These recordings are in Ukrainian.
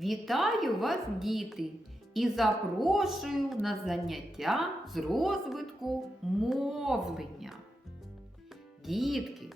Вітаю вас, діти, і запрошую на заняття з розвитку мовлення. Дітки,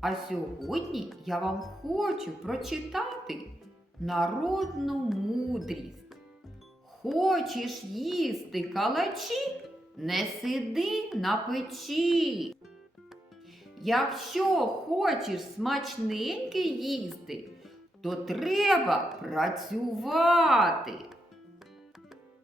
а сьогодні я вам хочу прочитати народну мудрість. Хочеш їсти калачі, не сиди на печі. Якщо хочеш смачненьке їсти, то треба працювати.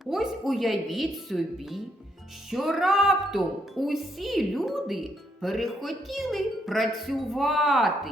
Ось уявіть собі, що раптом усі люди перехотіли працювати.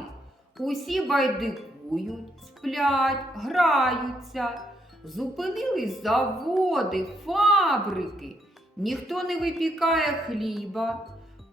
Усі байдикують, сплять, граються, зупинились заводи, фабрики, ніхто не випікає хліба,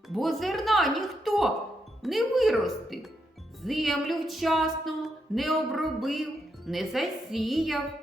бо зерна ніхто не виростив, землю вчасно не обробив, не засіяв.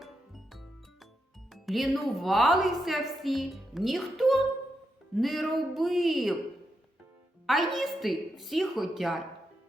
Лінувалися всі, ніхто не робив. А їсти всі хотять.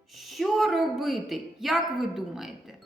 Що робити, як ви думаєте?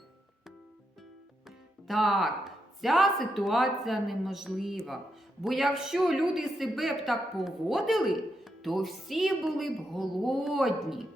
Так, ця ситуація неможлива. Бо якщо люди себе б так поводили, то всі були б голодні.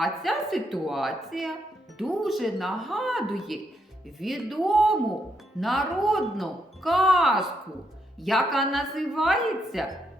А ця ситуація дуже нагадує відому народну казку, яка називається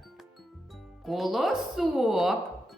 Колосок.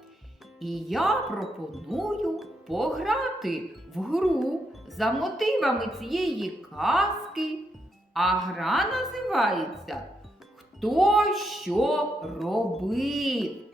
І я пропоную пограти в гру за мотивами цієї казки, а гра називається Хто що робив.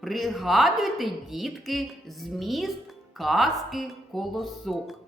Пригадуйте, дітки, зміст казки колосок.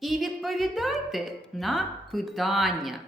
І відповідайте на питання.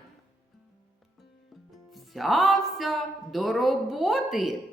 Взявся до роботи.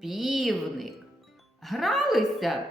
Півник. Гралися.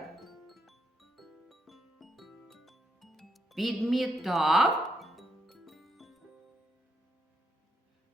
Підмітав.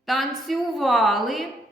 Танцювали.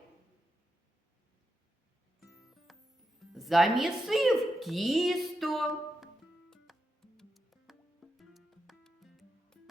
Замісив тісто.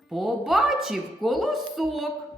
Побачив колосок.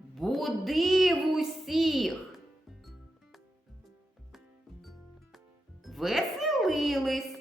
Будив усіх. Веселились.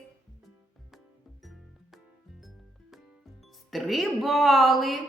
Стрибали.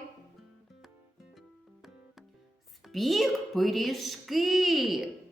Спік пиріжки.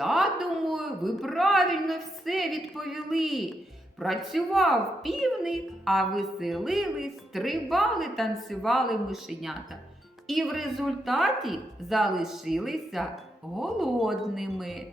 Я думаю, ви правильно все відповіли. Працював півник, а веселились, стрибали, танцювали мишенята. І в результаті залишилися голодними.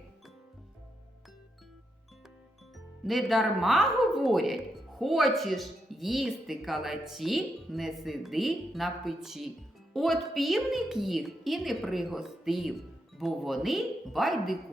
Недарма говорять, хочеш їсти калачі, не сиди на печі. От півник їх і не пригостив, бо вони байдикували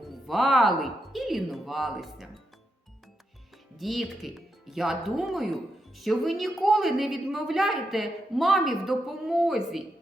і лінувалися. Дітки, я думаю, що ви ніколи не відмовляєте мамі в допомозі,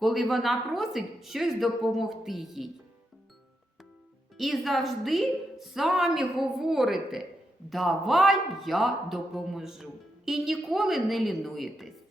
коли вона просить щось допомогти їй. І завжди самі говорите, давай я допоможу. І ніколи не лінуєтесь.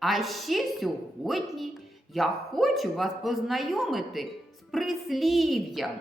А ще сьогодні я хочу вас познайомити прислів'ям.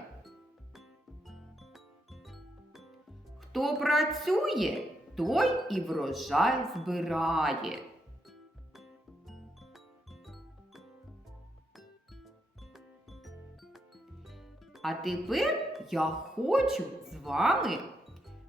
Хто працює, той і врожай збирає. А тепер я хочу з вами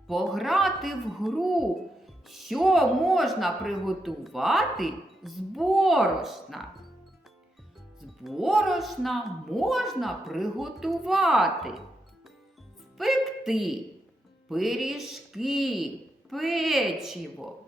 пограти в гру, що можна приготувати з борошна. Борошна можна приготувати, спекти пиріжки, печиво,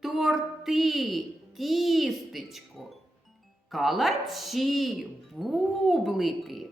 торти, тістечко, калачі, бублики.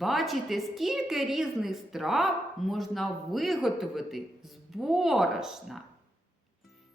Бачите, скільки різних страв можна виготовити з борошна.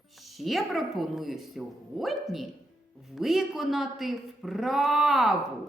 Ще пропоную сьогодні виконати вправу.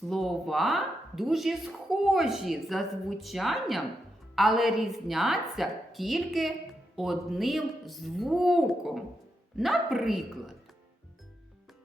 Слова дуже схожі за звучанням, але різняться тільки одним звуком. Наприклад,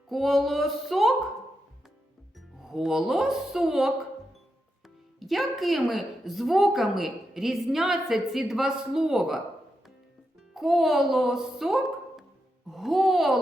колосок, голосок. Якими звуками різняться ці два слова? Колосок,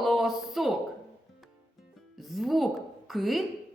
голосок. Звук К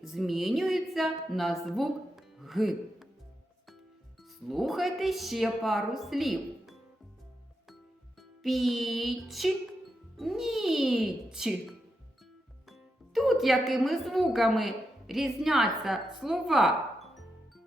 змінюється на звук Г. Слухайте ще пару слів. Піч, ніч. Тут якими звуками різняться слова?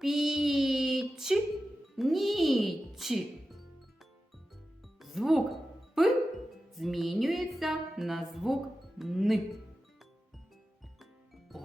Піч, ніч. Звук на звук Н.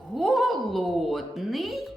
Голодний,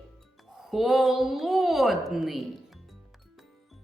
холодний.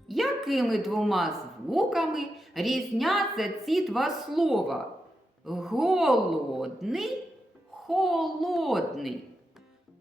Якими двома звуками різняться ці два слова? Голодний, холодний.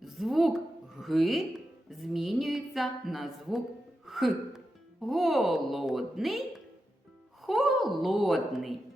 Звук Г змінюється на звук Х. Голодний, холодний.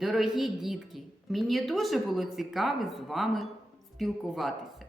Дорогі дітки, мені дуже було цікаво з вами спілкуватися.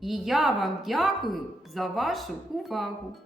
І я вам дякую за вашу увагу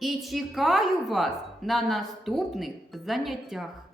і чекаю вас на наступних заняттях.